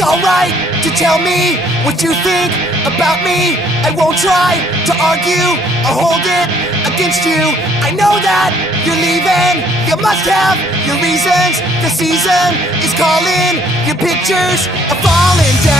alright to tell me what you think about me. I won't try to argue or hold it against you. I know that you're leaving. You must have your reasons. The season is calling. Your pictures are falling down.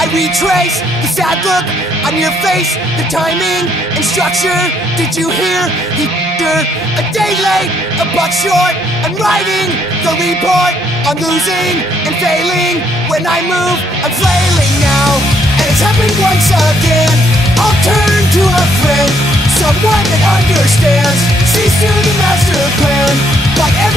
I retrace, the sad look on your face, the timing and structure. Did you hear? He a day late, a buck short. I'm writing the report. I'm losing and failing. When I move, I'm flailing now, and it's happened once again. I'll turn to a friend, someone that understands, sees through the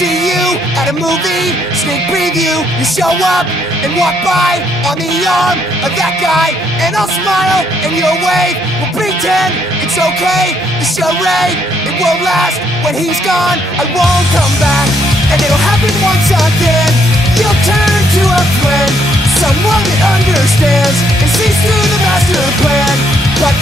see you at a movie, sneak preview. You show up and walk by on the arm of that guy, and I'll smile and you'll wave. We'll pretend it's okay. The charade, it won't last. When he's gone, I won't come back, and it'll happen once again. You'll turn to a friend, someone that understands and sees through the master plan. But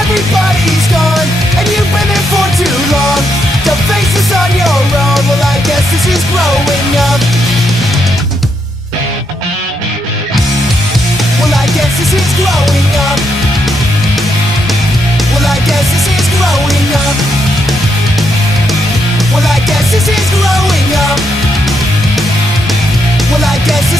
everybody's